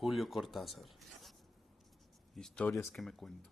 Julio Cortázar. Historias que me cuento.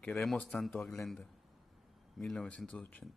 Queremos tanto a Glenda. 1980.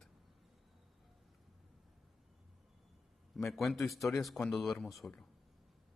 Me cuento historias cuando duermo solo,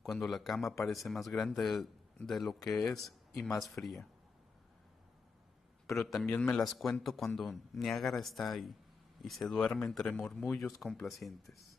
cuando la cama parece más grande de lo que es y más fría. Pero también me las cuento cuando Niágara está ahí y se duerme entre murmullos complacientes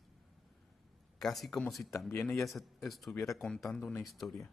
casi como si también ella se estuviera contando una historia.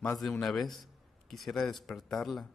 Más de una vez quisiera despertarla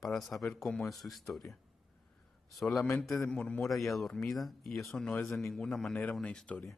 para saber cómo es su historia. Solamente murmura ya dormida y eso no es de ninguna manera una historia.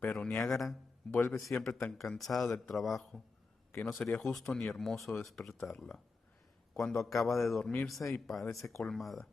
Pero Niágara vuelve siempre tan cansada del trabajo que no sería justo ni hermoso despertarla, cuando acaba de dormirse y parece colmada,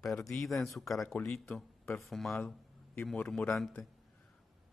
perdida en su caracolito perfumado y murmurante,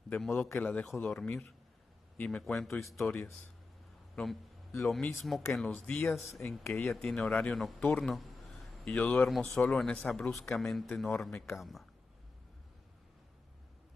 de modo que la dejo dormir y me cuento historias. Lo, lo, mismo que en los días en que ella tiene horario nocturno y yo duermo solo en esa bruscamente enorme cama.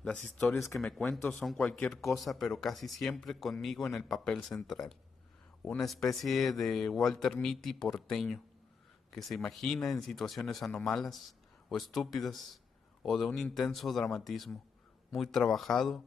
Las historias que me cuento son cualquier cosa, pero casi siempre conmigo en el papel central. Una especie de Walter Mitty porteño, que se imagina en situaciones anomalas o estúpidas, o de un intenso dramatismo, muy trabajado,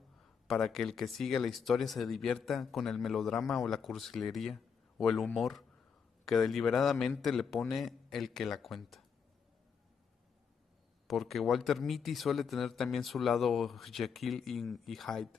para que el que sigue la historia se divierta con el melodrama o la cursilería, o el humor que deliberadamente le pone el que la cuenta. Porque Walter Mitty suele tener también su lado Jekyll y Hyde.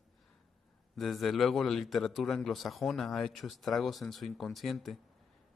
Desde luego la literatura anglosajona ha hecho estragos en su inconsciente,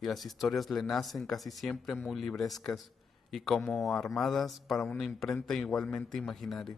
y las historias le nacen casi siempre muy librescas y como armadas para una imprenta igualmente imaginaria.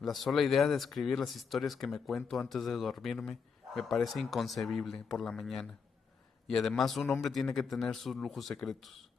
La sola idea de escribir las historias que me cuento antes de dormirme me parece inconcebible por la mañana. Y además un hombre tiene que tener sus lujos secretos,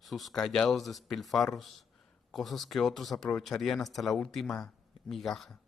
sus callados despilfarros, cosas que otros aprovecharían hasta la última migaja.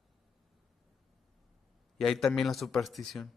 Y hay también la superstición.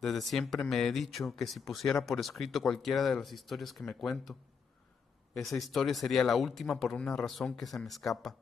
Desde siempre me he dicho que si pusiera por escrito cualquiera de las historias que me cuento, esa historia sería la última por una razón que se me escapa,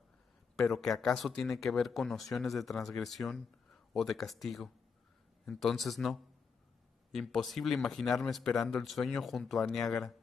pero que acaso tiene que ver con nociones de transgresión o de castigo. Entonces no. Imposible imaginarme esperando el sueño junto a Niágara,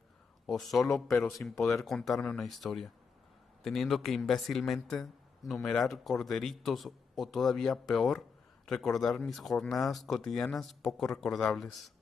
o solo pero sin poder contarme una historia, teniendo que imbécilmente numerar corderitos o todavía peor, recordar mis jornadas cotidianas poco recordables.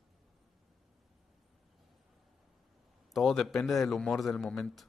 Todo depende del humor del momento,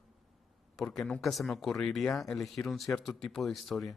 porque nunca se me ocurriría elegir un cierto tipo de historia.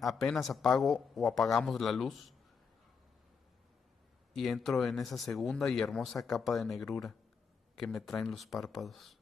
apenas apago o apagamos la luz y entro en esa segunda y hermosa capa de negrura que me traen los párpados.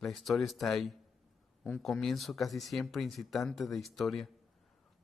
La historia está ahí, un comienzo casi siempre incitante de historia.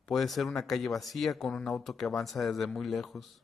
Puede ser una calle vacía con un auto que avanza desde muy lejos,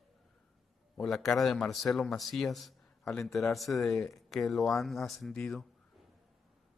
o la cara de Marcelo Macías al enterarse de que lo han ascendido,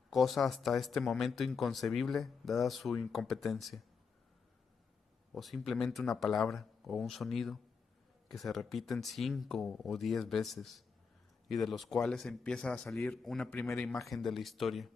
cosa hasta este momento inconcebible dada su incompetencia, o simplemente una palabra o un sonido que se repiten cinco o diez veces y de los cuales empieza a salir una primera imagen de la historia.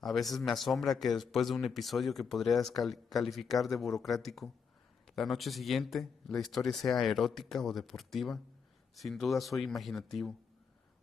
A veces me asombra que después de un episodio que podría calificar de burocrático, la noche siguiente la historia sea erótica o deportiva, sin duda soy imaginativo,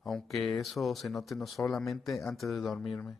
aunque eso se note no solamente antes de dormirme,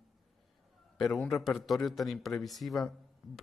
pero un repertorio tan imprevisiva,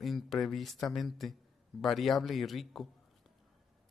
imprevistamente variable y rico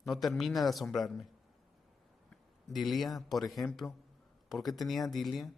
no termina de asombrarme. Dilia, por ejemplo, ¿por qué tenía Dilia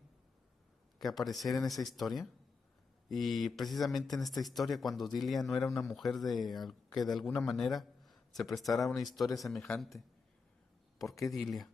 que aparecer en esa historia? Y precisamente en esta historia, cuando Dilia no era una mujer de, que de alguna manera se prestara a una historia semejante. ¿Por qué Dilia?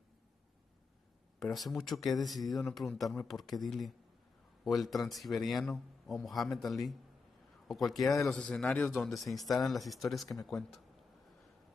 Pero hace mucho que he decidido no preguntarme por qué Dilia, o el transiberiano, o Mohammed Ali, o cualquiera de los escenarios donde se instalan las historias que me cuento.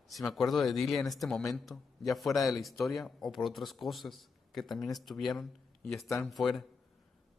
Si me acuerdo de Dilia en este momento, ya fuera de la historia o por otras cosas que también estuvieron y están fuera,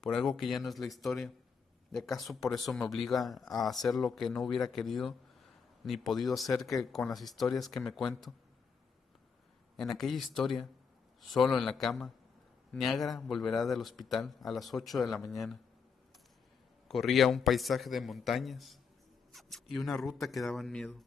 por algo que ya no es la historia, ¿y acaso por eso me obliga a hacer lo que no hubiera querido ni podido hacer que con las historias que me cuento? En aquella historia Solo en la cama, Niagara volverá del hospital a las ocho de la mañana. Corría un paisaje de montañas y una ruta que daban miedo.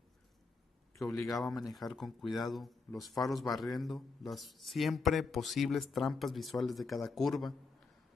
que obligaba a manejar con cuidado, los faros barriendo las siempre posibles trampas visuales de cada curva,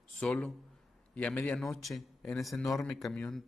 solo, y a medianoche, en ese enorme camión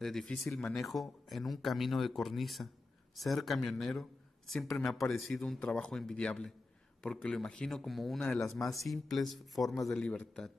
de difícil manejo en un camino de cornisa, ser camionero siempre me ha parecido un trabajo envidiable, porque lo imagino como una de las más simples formas de libertad.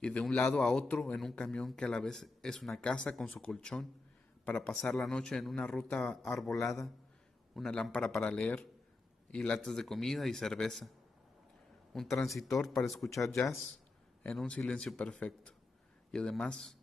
Y de un lado a otro en un camión que a la vez es una casa con su colchón, para pasar la noche en una ruta arbolada, una lámpara para leer, y latas de comida y cerveza. Un transitor para escuchar jazz en un silencio perfecto. Y además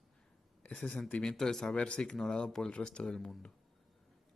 ese sentimiento de saberse ignorado por el resto del mundo.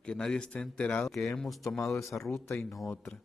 Que nadie esté enterado que hemos tomado esa ruta y no otra.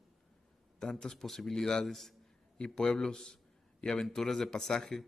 Tantas posibilidades y pueblos y aventuras de pasaje,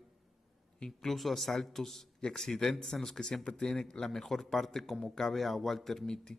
incluso asaltos y accidentes en los que siempre tiene la mejor parte como cabe a Walter Mitty.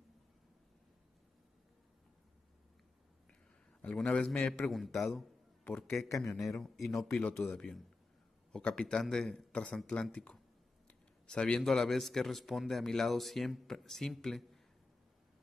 Alguna vez me he preguntado por qué camionero y no piloto de avión o capitán de transatlántico sabiendo a la vez que responde a mi lado siempre, simple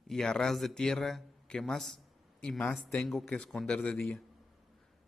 y a ras de tierra que más y más tengo que esconder de día.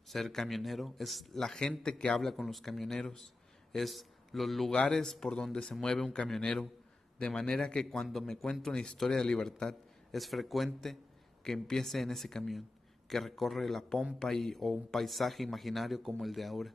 Ser camionero es la gente que habla con los camioneros, es los lugares por donde se mueve un camionero, de manera que cuando me cuento una historia de libertad es frecuente que empiece en ese camión, que recorre la pompa y, o un paisaje imaginario como el de ahora,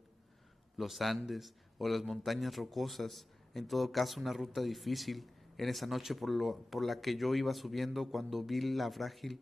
los Andes o las montañas rocosas en todo caso una ruta difícil en esa noche por, lo, por la que yo iba subiendo cuando vi la frágil,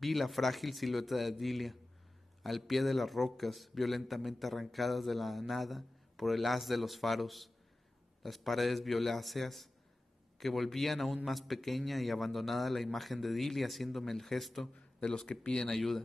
vi la frágil silueta de Adilia, al pie de las rocas violentamente arrancadas de la nada por el haz de los faros, las paredes violáceas que volvían aún más pequeña y abandonada la imagen de Dilia haciéndome el gesto de los que piden ayuda,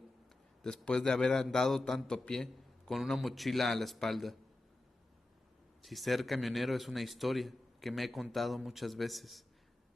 después de haber andado tanto a pie con una mochila a la espalda. Si ser camionero es una historia que me he contado muchas veces,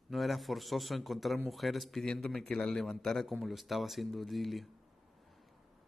no era forzoso encontrar mujeres pidiéndome que la levantara como lo estaba haciendo Lilia.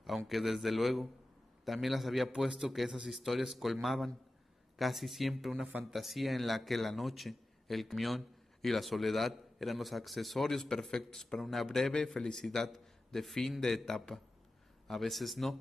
Aunque desde luego también las había puesto que esas historias colmaban casi siempre una fantasía en la que la noche, el camión y la soledad eran los accesorios perfectos para una breve felicidad de fin de etapa. A veces no,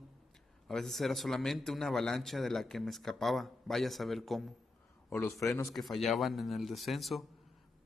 a veces era solamente una avalancha de la que me escapaba, vaya a saber cómo, o los frenos que fallaban en el descenso,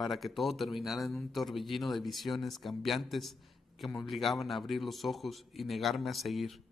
para que todo terminara en un torbellino de visiones cambiantes que me obligaban a abrir los ojos y negarme a seguir,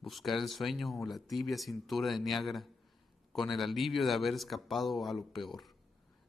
buscar el sueño o la tibia cintura de Niágara, con el alivio de haber escapado a lo peor.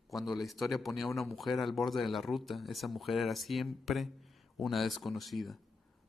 Cuando la historia ponía a una mujer al borde de la ruta, esa mujer era siempre una desconocida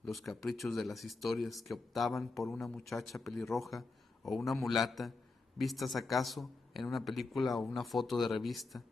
los caprichos de las historias que optaban por una muchacha pelirroja o una mulata, vistas acaso en una película o una foto de revista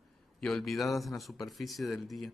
y olvidadas en la superficie del día,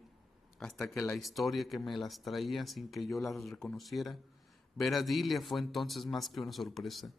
hasta que la historia que me las traía sin que yo las reconociera, ver a Dilia fue entonces más que una sorpresa,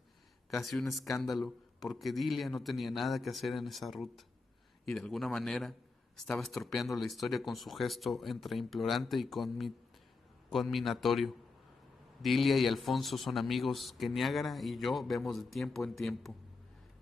casi un escándalo, porque Dilia no tenía nada que hacer en esa ruta, y de alguna manera estaba estropeando la historia con su gesto entre implorante y conminatorio. Dilia y Alfonso son amigos que Niágara y yo vemos de tiempo en tiempo.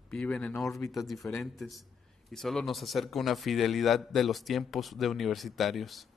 Viven en órbitas diferentes y solo nos acerca una fidelidad de los tiempos de universitarios,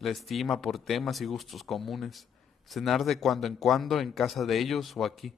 la estima por temas y gustos comunes, cenar de cuando en cuando en casa de ellos o aquí,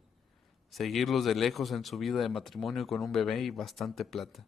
seguirlos de lejos en su vida de matrimonio con un bebé y bastante plata.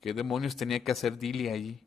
¿Qué demonios tenía que hacer Dilia allí?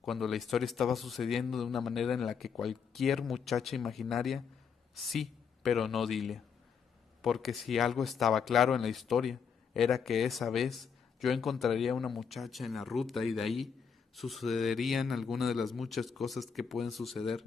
Cuando la historia estaba sucediendo de una manera en la que cualquier muchacha imaginaria Sí, pero no Dilia. Porque si algo estaba claro en la historia, era que esa vez yo encontraría una muchacha en la ruta y de ahí sucederían algunas de las muchas cosas que pueden suceder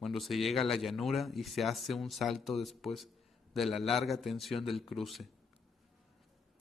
cuando se llega a la llanura y se hace un salto después de la larga tensión del cruce.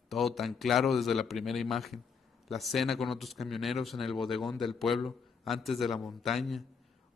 Todo tan claro desde la primera imagen, la cena con otros camioneros en el bodegón del pueblo antes de la montaña,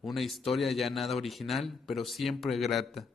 una historia ya nada original, pero siempre grata,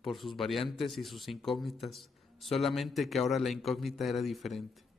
por sus variantes y sus incógnitas, solamente que ahora la incógnita era diferente.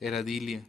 Era Dilia,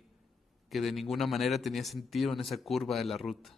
que de ninguna manera tenía sentido en esa curva de la ruta.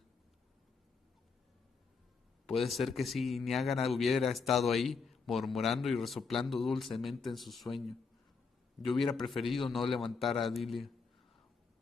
Puede ser que si Niágara hubiera estado ahí, murmurando y resoplando dulcemente en su sueño, yo hubiera preferido no levantar a Dilia,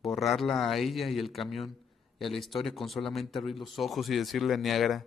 borrarla a ella y el camión, y a la historia con solamente abrir los ojos y decirle a Niágara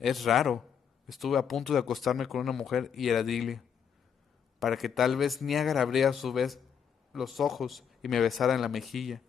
Es raro. Estuve a punto de acostarme con una mujer y era Dilia. Para que tal vez Niágara abriera a su vez los ojos y me besara en la mejilla,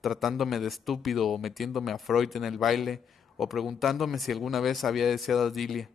tratándome de estúpido o metiéndome a Freud en el baile o preguntándome si alguna vez había deseado a Dilia,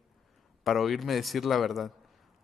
para oírme decir la verdad,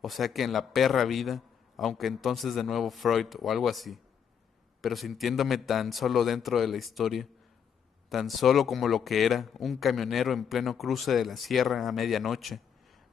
o sea que en la perra vida, aunque entonces de nuevo Freud o algo así, pero sintiéndome tan solo dentro de la historia, tan solo como lo que era, un camionero en pleno cruce de la sierra a medianoche.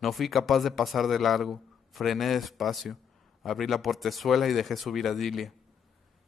No fui capaz de pasar de largo, frené despacio, abrí la portezuela y dejé subir a Dilia,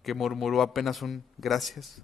que murmuró apenas un gracias,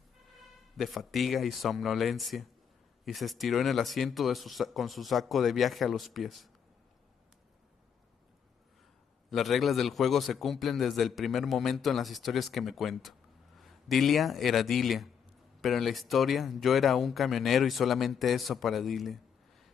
de fatiga y somnolencia, y se estiró en el asiento con su saco de viaje a los pies. Las reglas del juego se cumplen desde el primer momento en las historias que me cuento. Dilia era Dilia, pero en la historia yo era un camionero y solamente eso para Dilia.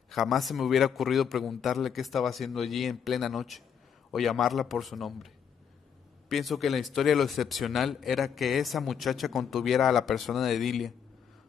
Jamás se me hubiera ocurrido preguntarle qué estaba haciendo allí en plena noche, o llamarla por su nombre. Pienso que la historia lo excepcional era que esa muchacha contuviera a la persona de Dilia,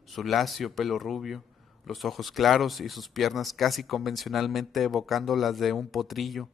su lacio pelo rubio, los ojos claros y sus piernas casi convencionalmente evocando las de un potrillo,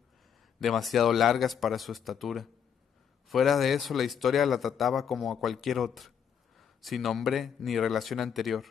demasiado largas para su estatura. Fuera de eso la historia la trataba como a cualquier otra, sin nombre ni relación anterior,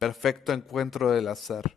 perfecto encuentro del azar.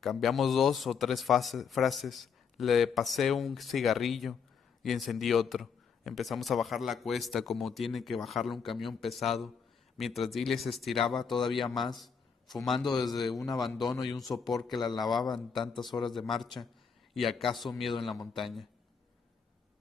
Cambiamos dos o tres frases, le pasé un cigarrillo y encendí otro. Empezamos a bajar la cuesta como tiene que bajarle un camión pesado, mientras Dilly se estiraba todavía más, fumando desde un abandono y un sopor que la lavaban tantas horas de marcha y acaso miedo en la montaña.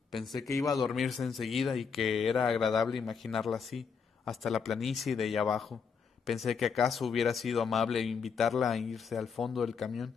Pensé que iba a dormirse enseguida y que era agradable imaginarla así, hasta la planicie de ahí abajo. Pensé que acaso hubiera sido amable invitarla a irse al fondo del camión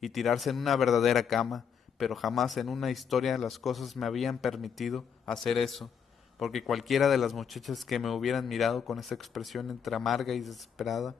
y tirarse en una verdadera cama, pero jamás en una historia las cosas me habían permitido hacer eso, porque cualquiera de las muchachas que me hubieran mirado con esa expresión entre amarga y desesperada,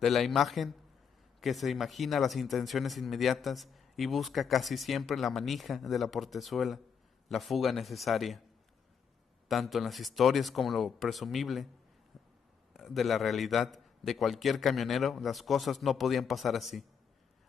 de la imagen que se imagina las intenciones inmediatas y busca casi siempre la manija de la portezuela, la fuga necesaria, tanto en las historias como lo presumible, de la realidad de cualquier camionero, las cosas no podían pasar así.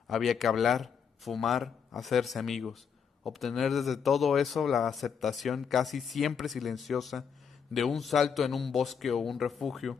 Había que hablar, fumar, hacerse amigos, obtener desde todo eso la aceptación casi siempre silenciosa de un salto en un bosque o un refugio,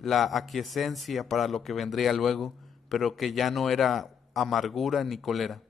la aquiescencia para lo que vendría luego, pero que ya no era amargura ni cólera,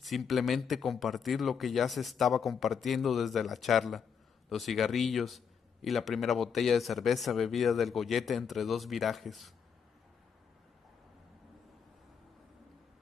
simplemente compartir lo que ya se estaba compartiendo desde la charla, los cigarrillos, y la primera botella de cerveza bebida del gollete entre dos virajes.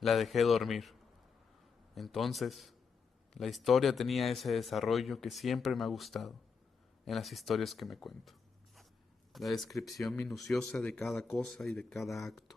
La dejé dormir. Entonces, la historia tenía ese desarrollo que siempre me ha gustado en las historias que me cuento. La descripción minuciosa de cada cosa y de cada acto.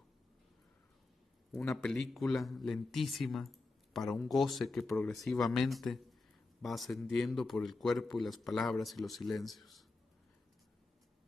Una película lentísima para un goce que progresivamente va ascendiendo por el cuerpo y las palabras y los silencios.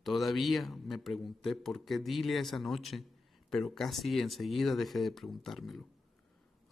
Todavía me pregunté por qué Dilia esa noche, pero casi enseguida dejé de preguntármelo.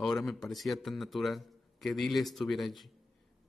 Ahora me parecía tan natural que Dilia estuviera allí,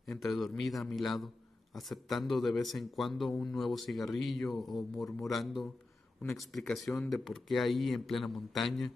entre dormida a mi lado, aceptando de vez en cuando un nuevo cigarrillo o murmurando una explicación de por qué ahí en plena montaña,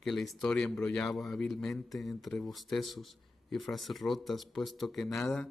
que la historia embrollaba hábilmente entre bostezos y frases rotas, puesto que nada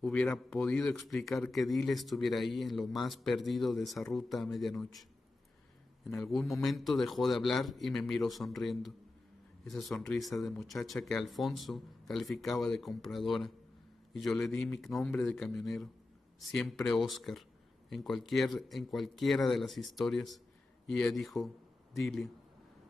hubiera podido explicar que Dile estuviera ahí en lo más perdido de esa ruta a medianoche. En algún momento dejó de hablar y me miró sonriendo, esa sonrisa de muchacha que Alfonso calificaba de compradora, y yo le di mi nombre de camionero, siempre Oscar, en, cualquier, en cualquiera de las historias, y ella dijo, Dile,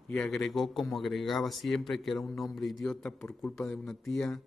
y agregó como agregaba siempre que era un nombre idiota por culpa de una tía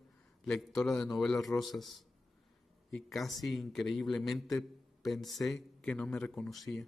lectora de novelas rosas, y casi increíblemente pensé que no me reconocía,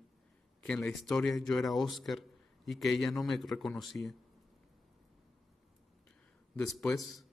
que en la historia yo era Oscar y que ella no me reconocía. Después,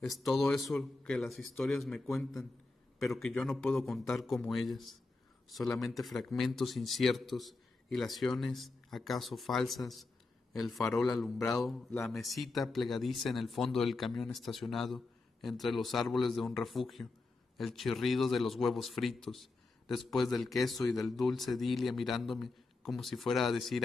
es todo eso que las historias me cuentan, pero que yo no puedo contar como ellas, solamente fragmentos inciertos, hilaciones acaso falsas, el farol alumbrado, la mesita plegadiza en el fondo del camión estacionado entre los árboles de un refugio, el chirrido de los huevos fritos, después del queso y del dulce Dilia mirándome como si fuera a decir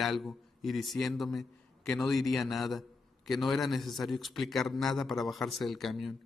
algo y diciéndome que no diría nada, que no era necesario explicar nada para bajarse del camión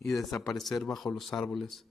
y desaparecer bajo los árboles,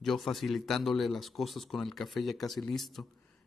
yo facilitándole las cosas con el café ya casi listo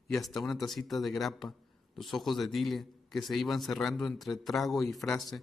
y hasta una tacita de grapa, los ojos de Dilia que se iban cerrando entre trago y frase,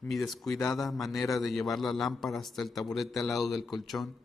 mi descuidada manera de llevar la lámpara hasta el taburete al lado del colchón,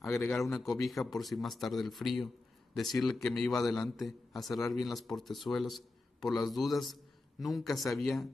agregar una cobija por si más tarde el frío, decirle que me iba adelante a cerrar bien las portezuelas, por las dudas nunca sabía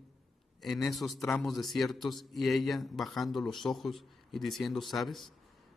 en esos tramos desiertos y ella bajando los ojos y diciendo, ¿sabes?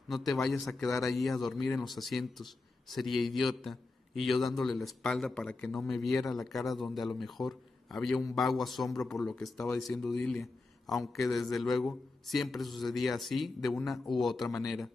No te vayas a quedar allí a dormir en los asientos, sería idiota, y yo dándole la espalda para que no me viera la cara donde a lo mejor había un vago asombro por lo que estaba diciendo Dilia, aunque desde luego siempre sucedía así de una u otra manera.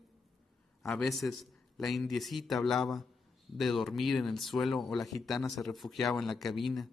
A veces la indiecita hablaba de dormir en el suelo o la gitana se refugiaba en la cabina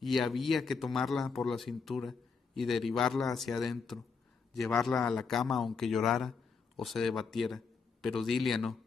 y había que tomarla por la cintura y derivarla hacia adentro, llevarla a la cama aunque llorara o se debatiera. Pero Dilia no.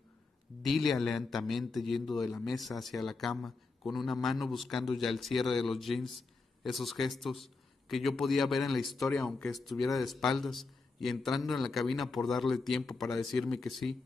Dilia lentamente yendo de la mesa hacia la cama, con una mano buscando ya el cierre de los jeans, esos gestos que yo podía ver en la historia aunque estuviera de espaldas, y entrando en la cabina por darle tiempo para decirme que sí,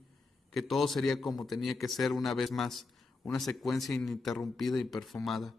que todo sería como tenía que ser una vez más, una secuencia ininterrumpida y perfumada,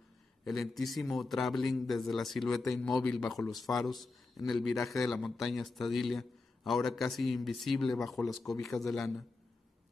el lentísimo traveling desde la silueta inmóvil bajo los faros, en el viraje de la montaña hasta Dilia, ahora casi invisible bajo las cobijas de lana.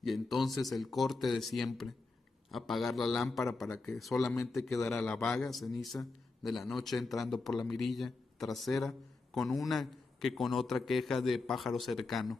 Y entonces el corte de siempre, apagar la lámpara para que solamente quedara la vaga ceniza de la noche entrando por la mirilla trasera con una que con otra queja de pájaro cercano.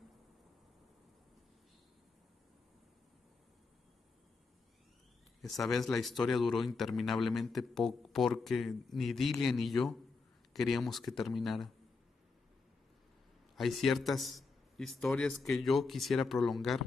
Esa vez la historia duró interminablemente porque ni Dilia ni yo queríamos que terminara. Hay ciertas historias que yo quisiera prolongar,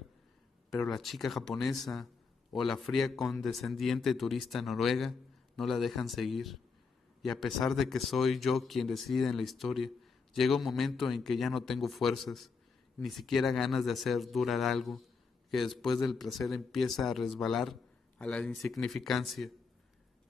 pero la chica japonesa o la fría condescendiente turista noruega no la dejan seguir. Y a pesar de que soy yo quien decide en la historia, llega un momento en que ya no tengo fuerzas, ni siquiera ganas de hacer durar algo, que después del placer empieza a resbalar a la insignificancia,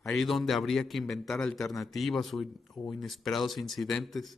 ahí donde habría que inventar alternativas o, inesperados incidentes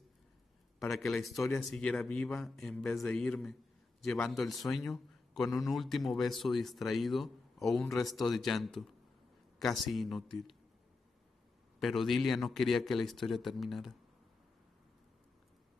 para que la historia siguiera viva en vez de irme, llevando el sueño con un último beso distraído o un resto de llanto, casi inútil. Pero Dilia no quería que la historia terminara.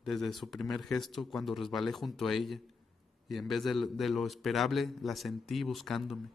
Desde su primer gesto, cuando resbalé junto a ella, y en vez de, lo esperable, la sentí buscándome.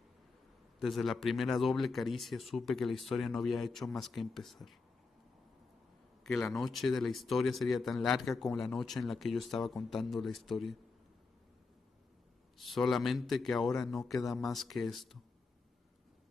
Desde la primera doble caricia supe que la historia no había hecho más que empezar que la noche de la historia sería tan larga como la noche en la que yo estaba contando la historia. Solamente que ahora no queda más que esto.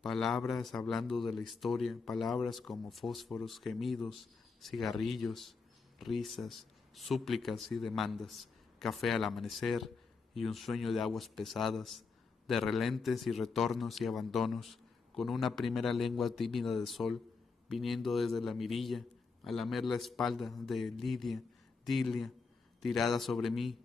Palabras hablando de la historia, palabras como fósforos, gemidos, cigarrillos, risas, súplicas y demandas, café al amanecer y un sueño de aguas pesadas, de relentes y retornos y abandonos, con una primera lengua tímida de sol viniendo desde la mirilla a lamer la espalda de Lidia, Dilia, tirada sobre mí,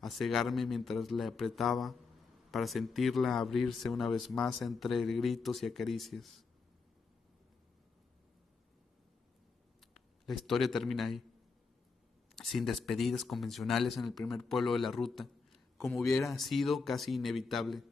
a cegarme mientras le apretaba para sentirla abrirse una vez más entre gritos y acaricias. La historia termina ahí, sin despedidas convencionales en el primer pueblo de la ruta, como hubiera sido casi inevitable.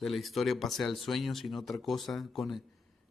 De la historia pasé al sueño sin otra cosa con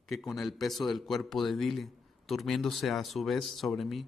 que con el peso del cuerpo de Dilia durmiéndose a su vez sobre mí,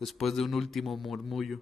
después de un último murmullo.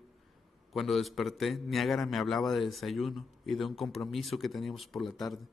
Cuando desperté, Niágara me hablaba de desayuno y de un compromiso que teníamos por la tarde.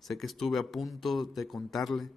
Sé que estuve a punto de contarle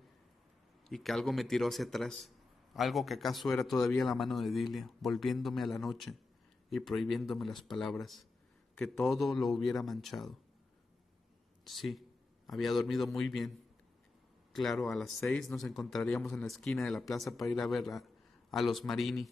y que algo me tiró hacia atrás, algo que acaso era todavía la mano de Dilia, volviéndome a la noche y prohibiéndome las palabras, que todo lo hubiera manchado. Sí, había dormido muy bien, Claro, a las seis nos encontraríamos en la esquina de la plaza para ir a ver a, los Marini.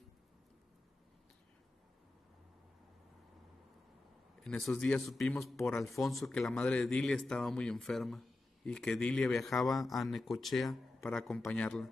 En esos días supimos por Alfonso que la madre de Dilia estaba muy enferma y que Dilia viajaba a Necochea para acompañarla.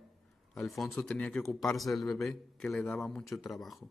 Alfonso tenía que ocuparse del bebé que le daba mucho trabajo,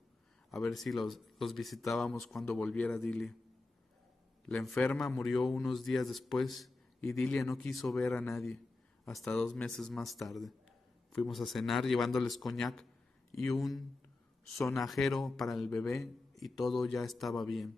a ver si los, los visitábamos cuando volviera Dilia. La enferma murió unos días después y Dilia no quiso ver a nadie hasta dos meses más tarde. Fuimos a cenar llevándoles coñac y un sonajero para el bebé y todo ya estaba bien.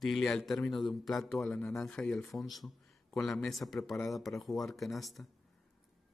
Dile al término de un plato a la naranja y Alfonso, con la mesa preparada para jugar canasta.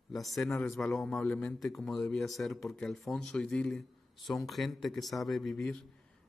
La cena resbaló amablemente como debía ser porque Alfonso y Dile son gente que sabe vivir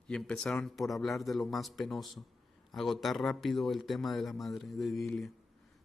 y empezaron por hablar de lo más penoso, agotar rápido el tema de la madre, de Dilia.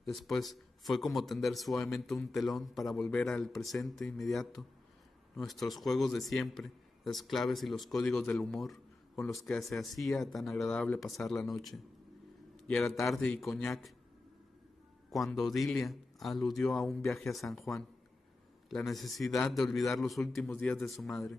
Después fue como tender suavemente un telón para volver al presente inmediato, nuestros juegos de siempre, las claves y los códigos del humor con los que se hacía tan agradable pasar la noche. Y era tarde y coñac cuando Dilia aludió a un viaje a San Juan, la necesidad de olvidar los últimos días de su madre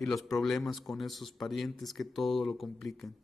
y los problemas con esos parientes que todo lo complican.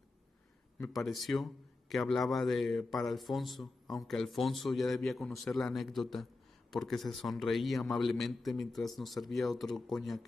Me pareció que hablaba de para Alfonso, aunque Alfonso ya debía conocer la anécdota, porque se sonreía amablemente mientras nos servía otro coñac.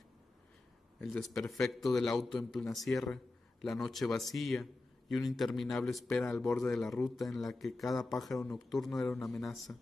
El desperfecto del auto en plena sierra, la noche vacía y una interminable espera al borde de la ruta en la que cada pájaro nocturno era una amenaza,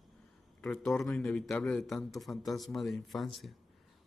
retorno inevitable de tanto fantasma de infancia,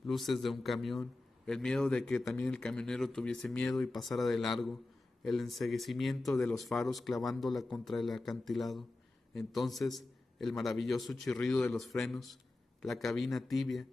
luces de un camión, el miedo de que también el camionero tuviese miedo y pasara de largo, el enseguecimiento de los faros clavándola contra el acantilado, entonces el maravilloso chirrido de los frenos, la cabina tibia,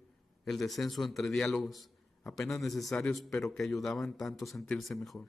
el descenso entre diálogos, apenas necesarios pero que ayudaban tanto a sentirse mejor.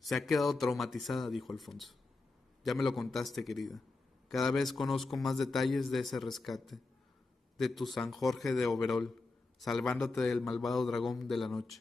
Se ha quedado traumatizada, dijo Alfonso. Ya me lo contaste, querida. Cada vez conozco más detalles de ese rescate, de tu San Jorge de Overol, salvándote del malvado dragón de la noche.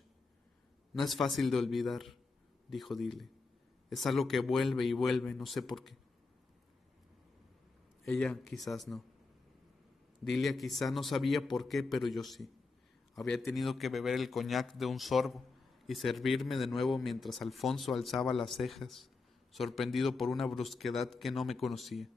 No es fácil de olvidar, dijo Dile. Es algo que vuelve y vuelve, no sé por qué. Ella quizás no. Dilia quizá no sabía por qué, pero yo sí. Había tenido que beber el coñac de un sorbo y servirme de nuevo mientras Alfonso alzaba las cejas, sorprendido por una brusquedad que no me conocía.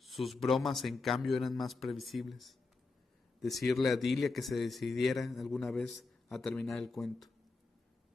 Sus bromas, en cambio, eran más previsibles decirle a Dilia que se decidiera alguna vez a terminar el cuento.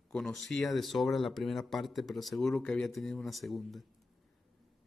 Conocía de sobra la primera parte, pero seguro que había tenido una segunda.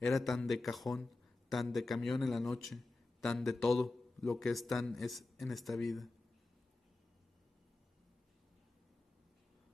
Era tan de cajón, tan de camión en la noche, tan de todo lo que es tan es en esta vida.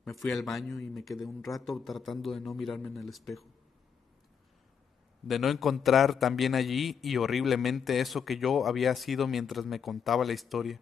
Me fui al baño y me quedé un rato tratando de no mirarme en el espejo de no encontrar también allí y horriblemente eso que yo había sido mientras me contaba la historia,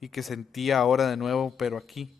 y que sentía ahora de nuevo, pero aquí,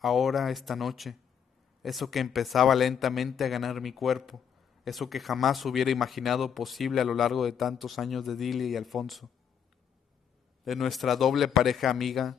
ahora esta noche, eso que empezaba lentamente a ganar mi cuerpo, eso que jamás hubiera imaginado posible a lo largo de tantos años de Dilia y Alfonso, de nuestra doble pareja amiga,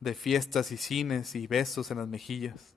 de fiestas y cines y besos en las mejillas.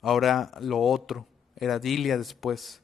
Ahora lo otro era Dilia después,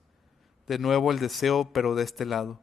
de nuevo el deseo, pero de este lado.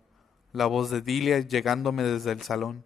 La voz de Dilia llegándome desde el salón.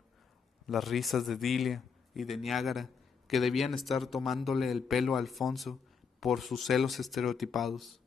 Las risas de Dilia y de Niágara, que debían estar tomándole el pelo a Alfonso por sus celos estereotipados.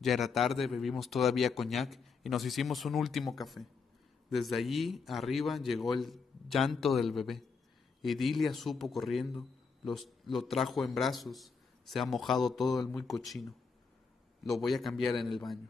Ya era tarde, bebimos todavía coñac y nos hicimos un último café. Desde allí arriba llegó el llanto del bebé, y Dilia supo corriendo, lo trajo en brazos, se ha mojado todo el muy cochino. Lo voy a cambiar en el baño.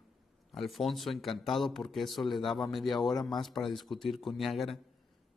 Alfonso encantado porque eso le daba media hora más para discutir con Niágara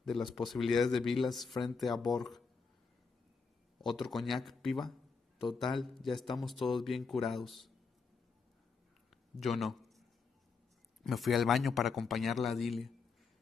de las posibilidades de Vilas frente a Borg. Otro coñac, piba. Total, ya estamos todos bien curados. Yo no. Me fui al baño para acompañarla a Dilia,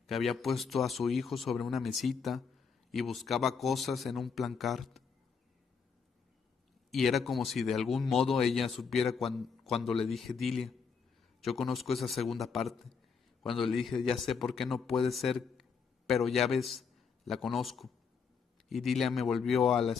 que había puesto a su hijo sobre una mesita y buscaba cosas en un plancart y era como si de algún modo ella supiera cuando, le dije Dilia. Yo conozco esa segunda parte. Cuando le dije, ya sé por qué no puede ser, pero ya ves, la conozco. Y Dilia me volvió, a la,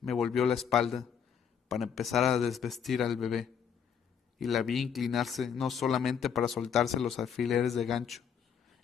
me volvió la espalda para empezar a desvestir al bebé. Y la vi inclinarse no solamente para soltarse los alfileres de gancho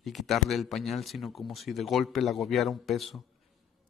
y quitarle el pañal, sino como si de golpe la agobiara un peso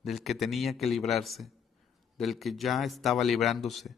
del que tenía que librarse del que ya estaba librándose,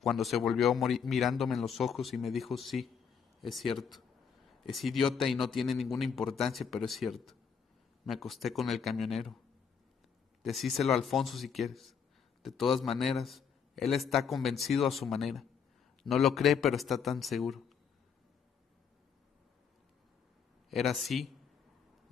cuando se volvió mirándome en los ojos y me dijo, sí, es cierto, es idiota y no tiene ninguna importancia, pero es cierto. Me acosté con el camionero. Decíselo Alfonso si quieres. De todas maneras, él está convencido a su manera. No lo cree, pero está tan seguro. Era así.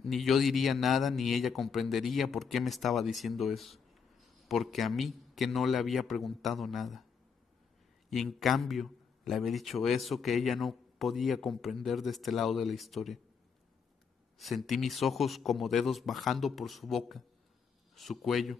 Ni yo diría nada, ni ella comprendería por qué me estaba diciendo eso. Porque a mí que no le había preguntado nada. Y en cambio le había dicho eso que ella no podía comprender de este lado de la historia. Sentí mis ojos como dedos bajando por su boca, su cuello,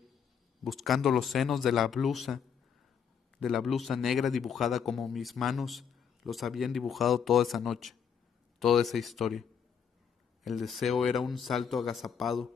buscando los senos de la blusa, de la blusa negra dibujada como mis manos los habían dibujado toda esa noche, toda esa historia. El deseo era un salto agazapado,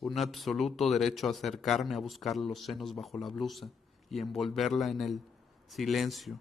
un absoluto derecho a acercarme a buscar los senos bajo la blusa y envolverla en el silencio.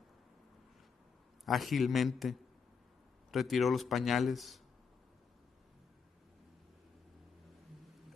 Ágilmente retiró los pañales.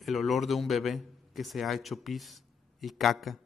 El olor de un bebé que se ha hecho pis y caca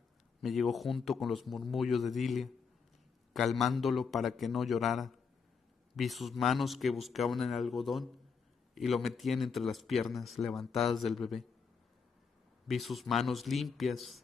me llegó junto con los murmullos de Dilia, calmándolo para que no llorara. Vi sus manos que buscaban el algodón y lo metían entre las piernas levantadas del bebé. Vi sus manos limpias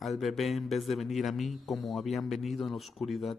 al bebé en vez de venir a mí como habían venido en la oscuridad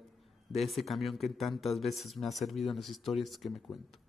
de ese camión que tantas veces me ha servido en las historias que me cuento.